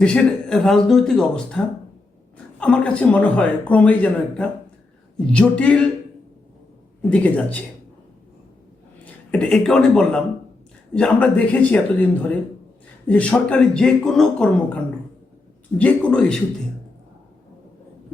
দেশের রাজনৈতিক অবস্থা আমার কাছে মনে হয় ক্রমেই যেন একটা জটিল দিকে যাচ্ছে। এটা এই কারণে বললাম যে আমরা দেখেছি এতদিন ধরে যে সরকারি যে কোনো কর্মকাণ্ড, যে কোনো ইস্যুতে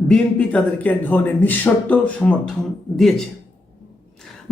বিএনপি তাদেরকে এক ধরনের নিঃশর্ত সমর্থন দিয়েছে।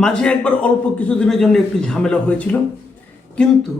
মাঝে একবার অল্প কিছুদিনের জন্য একটু ঝামেলা হয়েছিল, কিন্তু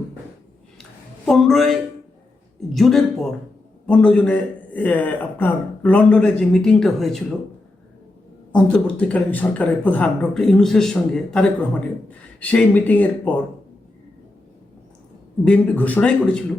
পনেরোই জুনের পর, পনেরো জুনে আপনার লন্ডনে যে মিটিংটা হয়েছিল, অন্তর্বর্তীকালীন সরকারের প্রধান ডক্টর ইউনুসের সঙ্গে তারেক রহমানের, সেই মিটিংয়ের পর বিএনপি ঘোষণাই করেছিল,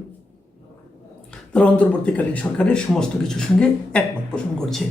তারা অন্তর্বর্তীকালীন সরকারের সমস্ত কিছুর সঙ্গে একমত পোষণ করছে।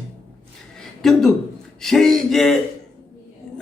কিন্তু সেই যে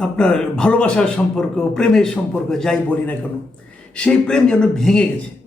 আপনার ভালোবাসার সম্পর্ক, প্রেমের সম্পর্ক, যাই বলি না কেন, সেই প্রেম যেন ভেঙে গেছে।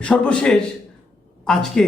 সর্বশেষ আজকে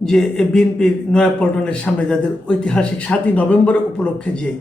যে বিএনপির নয়াপল্টনের সামনে যাদের ঐতিহাসিক সাতই নভেম্বর উপলক্ষে যে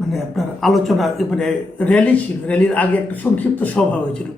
মানে আপনার আলোচনা মানে র্যালি ছিল, র্যালির আগে একটা সংক্ষিপ্ত সভা হয়েছিল।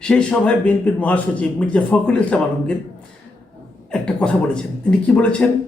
সেই সভায় বিএনপির মহাসচিব মির্জা ফখরুল ইসলাম আলমগীর একটা কথা বলেছেন। তিনি কি বলেছেন?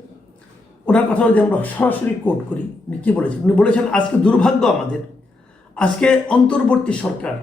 ওনার কথা যদি আমরা সরাসরি কোট করি, উনি কী বলেছেন? উনি বলেছেন, আজকে দুর্ভাগ্য আমাদের। আজকে অন্তর্বর্তী সরকার,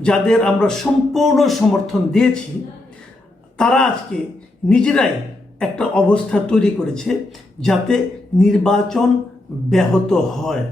যাদের আমরা সম্পূর্ণ সমর্থন দিয়েছি তারা আজকে নিজেরাই একটা অবস্থা তৈরি করেছে যাতে নির্বাচন ব্যাহত হয়।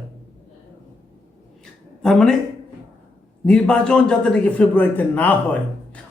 তার মানে নির্বাচন যাতে নাকি ফেব্রুয়ারিতে না হয়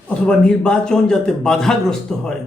অথবা নির্বাচন যাতে বাধাগ্রস্ত হয়,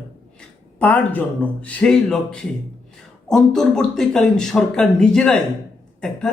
তার জন্য সেই লক্ষ্যে অন্তর্বর্তীকালীন সরকার নিজেরাই একটা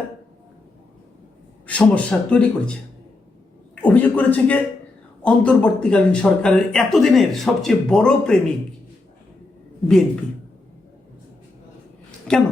সমস্যা তৈরি করেছে। অভিযোগ করেছে যে অন্তর্বর্তীকালীন সরকারের এতদিনের সবচেয়ে বড় প্রেমিক বিএনপি। কেন?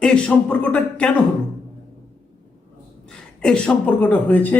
এই সম্পর্কটা কেন হলো? এই সম্পর্কটা হয়েছে,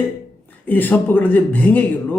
এই যে সম্পর্কটা যে ভেঙে গেল,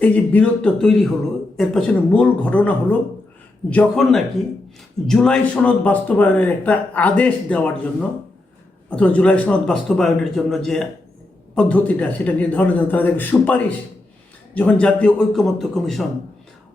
এই যে বীরত্ব তৈরি হলো, এর পেছনে মূল ঘটনা হলো যখন নাকি জুলাই সনদ বাস্তবায়নের একটা আদেশ দেওয়ার জন্য, অথবা জুলাই সনদ বাস্তবায়নের জন্য যে পদ্ধতিটা, সেটা নির্ধারণের জন্য তারা সুপারিশ, যখন জাতীয় ঐক্যমত্য কমিশন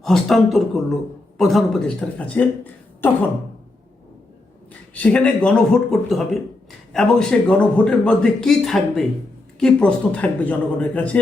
হস্তান্তর করল প্রধান উপদেষ্টার কাছে, তখন সেখানে গণভোট করতে হবে এবং সে গণভোটের মধ্যে কি থাকবে, কি প্রশ্ন থাকবে জনগণের কাছে,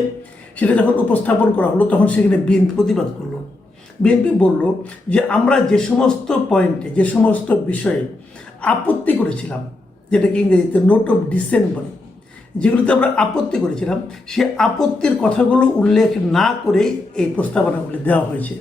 সেটা যখন উপস্থাপন করা হলো, তখন সেখানে বিএনপি প্রতিবাদ করল। বিএনপি বলল যে, আমরা যে সমস্ত পয়েন্টে, যে সমস্ত বিষয়ে আপত্তি করেছিলাম, যেটাকে ইংরেজিতে নোট অফ ডিসেন্ট বলে যেগুলোতে আমরা আপত্তি করেছিলাম, সে আপত্তির কথাগুলো উল্লেখ না করেই এই প্রস্তাবনাগুলি দেওয়া হয়েছে।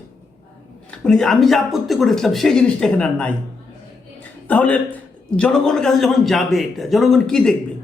মানে আমি যে আপত্তি করেছিলাম, সেই জিনিসটা এখানে আর নাই। তাহলে জনগণের কাছে যখন যাবে এটা, জনগণ কি দেখবে?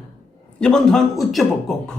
যেমন ধরুন উচ্চ কক্ষ।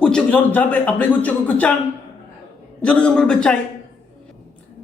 উচ্চ যখন যাবে, আপনি কি উচ্চ কক্ষ চান? জনগণ বলবে, চাই।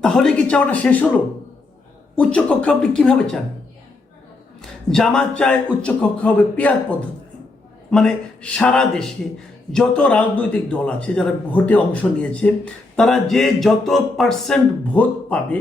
তাহলে কি চাওয়াটা শেষ হলো? উচ্চ কক্ষ আপনি কীভাবে চান? জামাত চায় উচ্চ কক্ষ হবে পেয়ার পদ্ধতি। মানে সারা দেশে যত রাজনৈতিক দল আছে যারা ভোটে অংশ নিয়েছে, তারা যে যত পার্সেন্ট ভোট পাবে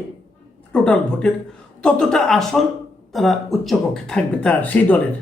টোটাল ভোটের, ততটা আসন তারা উচ্চকক্ষে থাকবে তার, সেই দলের।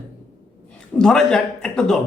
ধরা যাক একটা দল,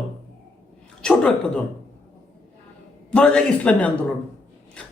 ছোট একটা দল। ধরা যাক ইসলামী আন্দোলন,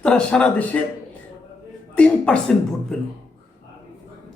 তারা সারা দেশে তিন পার্সেন্ট ভোট পেল।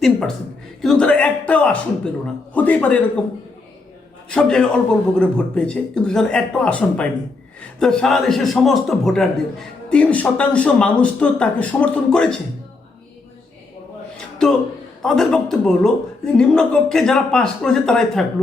তিন পার্সেন্ট কিন্তু তারা একটাও আসন পেল না। হতেই পারে এরকম। সব জায়গায় অল্প অল্প করে ভোট পেয়েছে, কিন্তু তারা একটাও আসন পায়নি। তো সারা দেশের সমস্ত ভোটারদের তিন শতাংশ মানুষ তো তাকে সমর্থন করেছে। তো তাদের বক্তব্য হলো যে নিম্নকক্ষে যারা পাশ করেছে তারাই থাকল,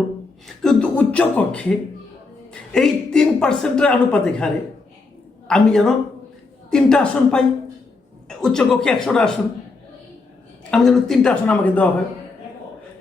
কিন্তু উচ্চ কক্ষে এই তিন পার্সেন্টের আনুপাতিক হারে আমি যেন তিনটা আসন পাই উচ্চকক্ষে একশোটা আসন, আমি যেন তিনটা আসন আমাকে দেওয়া হয়।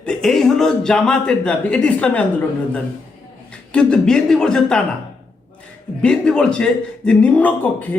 তো এই হলো জামাতের দাবি, এটি ইসলামী আন্দোলনের দাবি। কিন্তু বিএনপি বলছে তা না। বিএনপি বলছে যে নিম্নকক্ষে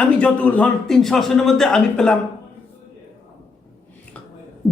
আমি যতগুলো, ধরুন তিনশো আসনের মধ্যে আমি পেলাম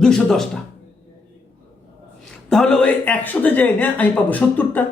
দুইশো দশটা। তাহলে ওই একশোতে যাই না, আমি পাবো সত্তরটা।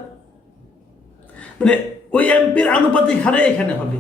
মানে ওই এমপির আনুপাতিক হারে এখানে হবে।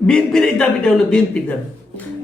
বিএনপির এই দাবিটা হলো বিএনপির দাবি।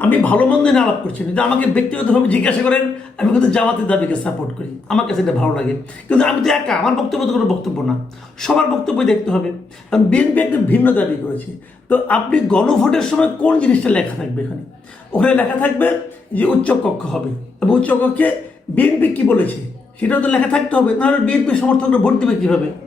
আমি ভালো মন্দ নিয়ে আলাপ করছি না। আমাকে ব্যক্তিগতভাবে জিজ্ঞাসা করেন, আমি কিন্তু জামাতের দাবিকে সাপোর্ট করি। আমার কাছে এটা ভালো লাগে। কিন্তু আমি তো একা, আমার বক্তব্য তো কোনো বক্তব্য না। সবার বক্তব্য দেখতে হবে। কারণ বিএনপি একটা ভিন্ন দাবি করেছে। তো আপনি গণভোটের সময় কোন জিনিসটা লেখা থাকবে এখানে? ওখানে লেখা থাকবে যে উচ্চ কক্ষ হবে। এবং উচ্চ কক্ষে বিএনপি কি বলেছে? সেটাও তো লেখা থাকতে হবে। নাহলে বিএনপি সমর্থকরা ভোট দেবে কীভাবে?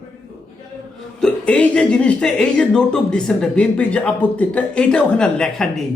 তো এই যে জিনিসটা, এই যে নোট অফ ডিসেন্টটা বিএনপির যে আপত্তিটা এইটা ওখানে লেখা নেই।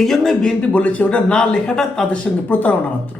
এই জন্য বিএনপি বলেছে ওটা না লেখাটা তাদের সঙ্গে প্রতারণা মাত্র।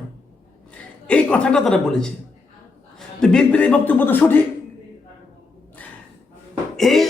এই কথাটা তারা বলেছে। তো বিএনপির এই বক্তব্য তো সঠিক। এই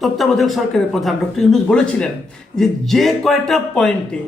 তত্ত্বাবধায়ক সরকারের প্রধান ডক্টর ইউনুস বলেছিলেন যে যে কয়টা পয়েন্টে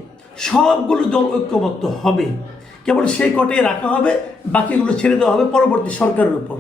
সবগুলো দল ঐক্যমত্য হবে কেবল সেই কটাই রাখা হবে, বাকিগুলো ছেড়ে দেওয়া হবে পরবর্তী সরকারের উপর।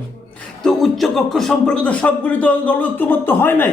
তো উচ্চকক্ষ সম্পর্কে তো সবগুলি তো দল ঐক্যমত্য হয় নাই।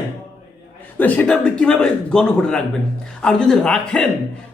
সেটা আপনি কীভাবে গণভোটে রাখবেন? আর যদি রাখেন,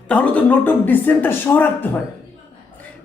তাহলে তো নোট অফ ডিসেন্টটা সহ রাখতে হয়।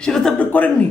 সেটা তো আপনি করেননি।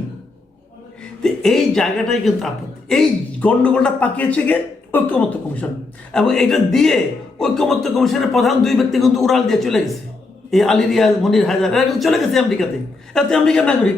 তো এই জায়গাটাই কিন্তু আপত্তি। এই গণ্ডগোলটা পাকিয়েছে গিয়ে ঐক্যমত্য কমিশন। এবং এটা দিয়ে ঐক্যমত্য কমিশনের প্রধান দুই ব্যক্তি কিন্তু উড়াল দিয়ে চলে গেছে। এই আলী রিয়াজ মনির হায়দার, এরা কিন্তু চলে গেছে আমেরিকাতে। এরা তো আমেরিকার নাগরিক,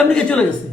আমেরিকায় চলে গেছে।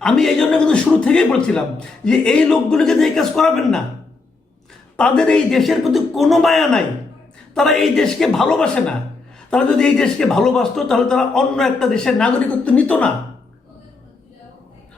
আমি এই জন্য কিন্তু শুরু থেকেই বলছিলাম যে এই লোকগুলোকে এই কাজ করাবেন না। তাদের এই দেশের প্রতি কোনো মায়া নাই। তারা এই দেশকে ভালোবাসে না। তারা যদি এই দেশকে ভালোবাসতো, তাহলে তারা অন্য একটা দেশের নাগরিকত্ব নিত না।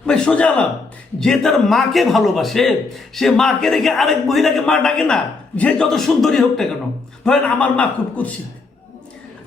ভাই, সোজা আলাপ। যে তার মাকে ভালোবাসে, সে মাকে রেখে আরেক মহিলাকে মা ডাকে না। যে যত সুন্দরী হোক না কেন। ধরেন আমার মা খুব কুৎসিত।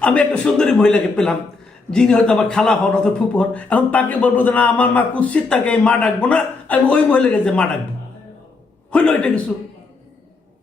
আমি একটা সুন্দরী মহিলাকে পেলাম, যিনি হয়তো আমার খালা হন অথবা ফুপু হন। এখন তাকে বলব যে, না, আমার মা কুৎসিত, তাকে এই মা ডাকবো না, আমি ওই মহিলাকে যে মা ডাকবো। হইল এটা কিছু?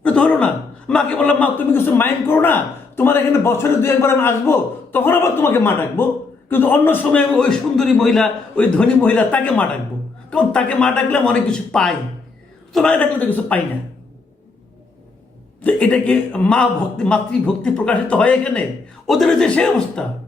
তো হলো না। মাকে বললাম, মা, তুমি কিছু মাইন্ড করো না। তোমার এখানে বছরে দু একবার আমি আসব, তখন আবার তোমাকে মা ডাকবো। কিন্তু অন্য সময় আমি ওই সুন্দরী মহিলা, ওই ধনী মহিলা, তাকে মা ডাকবো। কারণ তাকে মা ডাকলে আমি অনেক কিছু পাই। তোমাকে ডাকলে তো কিছু পাই না। তো এটা কি মা ভক্তি, মাতৃভক্তি প্রকাশিত হয় এখানে। ওদের যে সেই অবস্থা।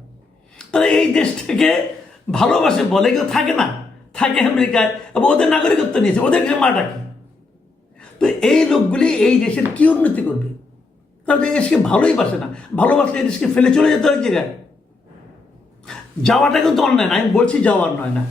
তারা এই দেশটাকে ভালোবাসে বলে কেউ থাকে না। থাকে আমেরিকায় এবং ওদের নাগরিকত্ব নিয়েছে। ওদেরকে মা ডাকে তো এই লোকগুলি এই দেশের কি উন্নতি করবে? তারা এই দেশকে ভালোই বাসে না। ভালোবাসলে এই দেশকে ফেলে চলে যেতে হয় জায়গায়। যাওয়াটা কিন্তু অন্যায় না। আমি বলছি যাওয়ার নয় না।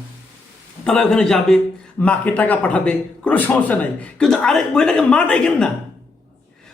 তারা ওখানে যাবে, মাকে টাকা পাঠাবে, কোনো সমস্যা নাই। কিন্তু আরেক মহিলাকে মা ডাকেন না।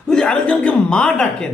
যদি আরেকজনকে মা ডাকেন,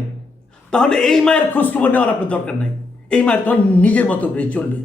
তাহলে এই মায়ের খোঁজখবর নেওয়ার আপনার দরকার নাই। এই মায়ের তখন নিজের মতো করে চলবে।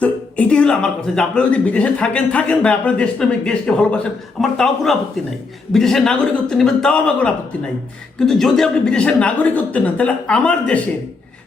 তো এটাই হলো আমার কথা যে আপনারা যদি বিদেশে থাকেন থাকেন ভাই, আপনার দেশপ্রেমিক দেশকে ভালোবাসেন, আমার তাও কোনো আপত্তি নাই। বিদেশের নাগরিকত্ব নেবেন, তাও আমার কোনো আপত্তি নাই। কিন্তু যদি আপনি বিদেশের নাগরিকত্ব নেন, তাহলে আমার দেশের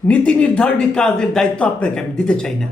নীতি নির্ধারণী কাজের দায়িত্ব আপনাকে আমি দিতে চাই না।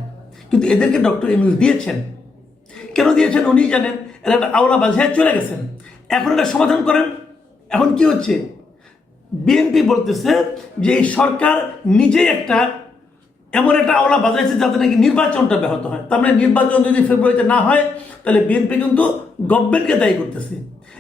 কিন্তু এদেরকে ডক্টর ইউনুস দিয়েছেন। কেন দিয়েছেন উনি জানেন, এরা একটা আওলা বাজায় চলে গেছেন। এখন এটা সমাধান করেন। এখন কি হচ্ছে? বিএনপি বলতেছে যে এই সরকার নিজেই একটা এমন একটা আওলা বাজাইছে যাতে নাকি নির্বাচনটা ব্যাহত হয়। তার মানে নির্বাচন যদি ফেব্রুয়ারিতে না হয়, তাহলে বিএনপি কিন্তু গভর্নমেন্টকে দায়ী করতেছে।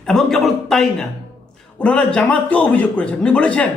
এবং কেবল তাই না, ওনারা জামাতকেও অভিযোগ করেছেন। উনি বলেছেন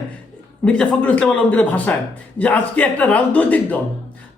মির্জা ফখরুল ইসলাম আলমগীরের ভাষায় যে আজকে একটা রাজনৈতিক দল,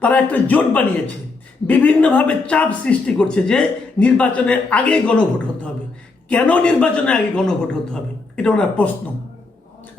তারা একটা জোট বানিয়েছে। বিভিন্নভাবে চাপ সৃষ্টি করছে যে নির্বাচনে আগে গণভোট হতে হবে। কেন নির্বাচনে আগে গণভোট হতে হবে? এটা ওনার প্রশ্ন।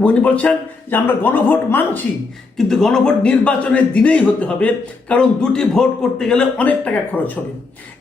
উনি বলছেন যে আমরা গণভোট মানছি, কিন্তু গণভোট নির্বাচনের দিনেই হতে হবে, কারণ দুটি ভোট করতে গেলে অনেক টাকা খরচ হবে।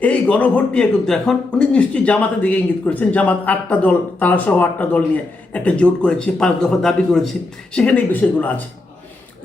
এই গণভোট নিয়ে কিন্তু এখন উনি নিশ্চয়ই জামাতের দিকে ইঙ্গিত করেছেন। জামাত আটটা দল তারা সহ আটটা দল নিয়ে একটা জোট করেছে, পাঁচ দফা দাবি করেছে। সেখানে এই বিষয়গুলো আছে।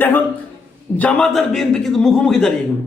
এখন জামাত আর বিএনপি কিন্তু মুখোমুখি দাঁড়িয়ে গেল।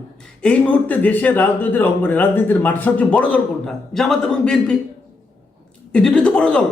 এই মুহূর্তে দেশের রাজনীতির অঙ্গনে রাজনীতির মাঠ সবচেয়ে বড় দল কোনটা? জামাত এবং বিএনপি। এই দুটি তো বড় দল।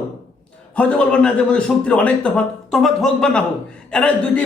হয়তো বলবেন না যে মধ্যে শক্তির অনেক তফাত তফাত হোক বা না হোক, এরা দুইটি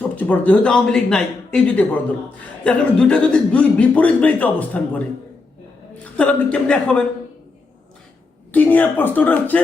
সবচেয়ে বড় হয়তো আওয়ামী লীগ নাই, এই দুইটি বড় দল। এখন দুইটা যদি দুই বিপরীত বাড়িতে অবস্থান করে, তাহলে আপনি কেমনি এক হবেন? কি নিয়ে প্রশ্নটা হচ্ছে,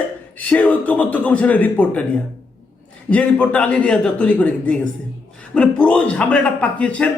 সেই ঐক্যমত্য কমিশনের রিপোর্টটা নিয়ে। যে রিপোর্টটা আলী রিয়াজ তৈরি করে দিয়ে গেছে। মানে পুরো ঝামেলাটা পাকিয়েছেন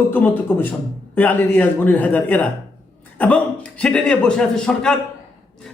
ঐক্যমত্য কমিশন, ওই আলী রিয়াজ, মনির হায়দার, এরা। এবং সেটা নিয়ে বসে আছে সরকার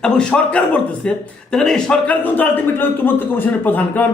এবং সরকার বলতেছে দেখেন এই সরকার কিন্তু আলটিমেটলি ঐক্যমত্য কমিশনের প্রধান, কারণ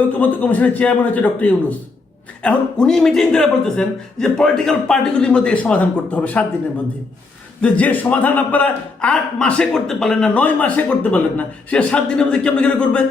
ঐক্যমত্য কমিশনের চেয়ারম্যান হচ্ছে ডক্টর ইউনুস। এখন উনি মিটিং করে বলতেছেন যে পলিটিক্যাল পার্টিগুলির মধ্যে সমাধান করতে হবে সাত দিনের মধ্যে। যে সমাধান আপনারা আট মাসে করতে পারলেন না, নয় মাসে করতে পারলেন না সে সাত দিনের মধ্যে কেমন করে করবে?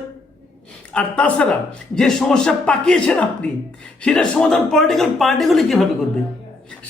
আর তাছাড়া যে সমস্যা পাকিয়েছেন আপনি, সেটার সমাধান পলিটিক্যাল পার্টিগুলি কীভাবে করবে?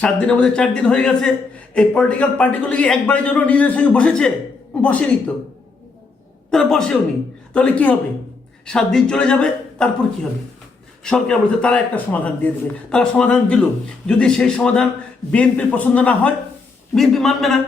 সাত দিনের মধ্যে চার দিন হয়ে গেছে, এই পলিটিক্যাল পার্টিগুলি কি একবারের জন্য নিজেদের সঙ্গে বসেছে? বসেনি তো। তারা বসেও নি। তাহলে কি হবে? সাত দিন চলে যাবে, তারপর কি হবে? সরকার বলছে, তারা একটা সমাধান দিয়ে দেবে। তারা সমাধান দিল। যদি সেই সমাধান বিএনপির পছন্দ না হয়, বিএনপি মানবে না।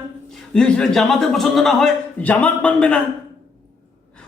যদি সেটা জামাতের পছন্দ না হয়, জামাত মানবে না।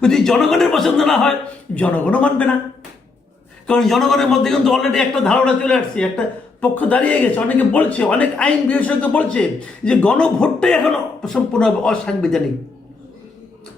যদি জনগণের পছন্দ না হয়, জনগণও মানবে না। কারণ জনগণের মধ্যে কিন্তু অলরেডি একটা ধারণা চলে আসছে, একটা পক্ষ দাঁড়িয়ে গেছে। অনেকে বলছে, অনেক আইন বিশেষজ্ঞ বলছে যে গণভোটটাই এখন সম্পূর্ণভাবে অসাংবিধানিক।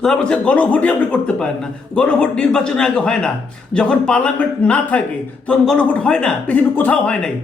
তারা বলছে, গণভোটই আপনি করতে পারেন না। গণভোট নির্বাচনের আগে হয় না। যখন পার্লামেন্ট না থাকে, তখন গণভোট হয় না। পৃথিবীর কোথাও হয় নাই।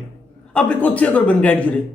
আপনি কোথায় করবেন গাইড জুড়ে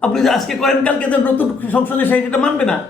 আপনি আজকে করেন, কালকে নতুন সংসদে সেটা মানবে না।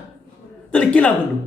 তাহলে কী লাভ হলো?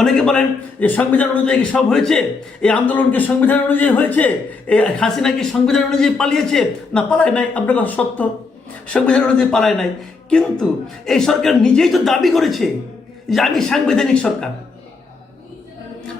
অনেকে বলেন যে সংবিধান অনুযায়ী কি সব হয়েছে? এই আন্দোলন কি সংবিধান অনুযায়ী হয়েছে? এই হাসিনা কি সংবিধান অনুযায়ী পালিয়েছে? না, পালায় নাই, আপনার কথা সত্য। সংবিধান অনুযায়ী পালায় নাই। কিন্তু এই সরকার নিজেই তো দাবি করেছে যে আমি সাংবিধানিক সরকার।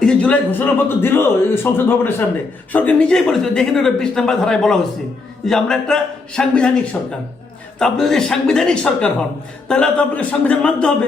এই যে জুলাই ঘোষণাপত্র দিল সংসদ ভবনের সামনে, সরকার নিজেই বলেছে, দেখেন ওটা বিশ নাম্বার ধারায় বলা হচ্ছে যে আমরা একটা সাংবিধানিক সরকার। তা আপনি যদি সাংবিধানিক সরকার হন, তাহলে তো আপনাকে সংবিধান মানতে হবে।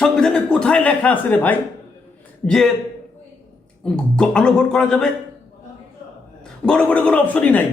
সংবিধানে কোথায় লেখা আছে রে ভাই? যে গণভোট করা যাবে? গণভোটের কোনো অপশনই নাই।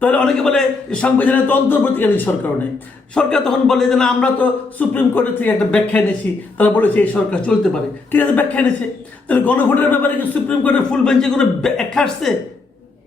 তাহলে অনেকে বলে সংবিধানে তো অন্তর্বর্তীকালীন সরকারও নেই। সরকার তখন বলে যে না, আমরা তো সুপ্রিম কোর্টের থেকে একটা ব্যাখ্যা এনেছি। তারা বলেছে এই সরকার চলতে পারে। ঠিক আছে, ব্যাখ্যা এনেছে। তাহলে গণভোটের ব্যাপারে কি সুপ্রিম কোর্টের ফুল বেঞ্চে কোনো ব্যাখ্যা আসছে?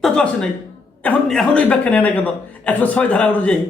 তা তো আসে নাই। এখন এখন ওই ব্যাখ্যা নেয় না কেন? একশো ছয় ধারা অনুযায়ী।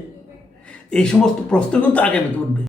এই সমস্ত প্রশ্ন কিন্তু আগামীতে উঠবে।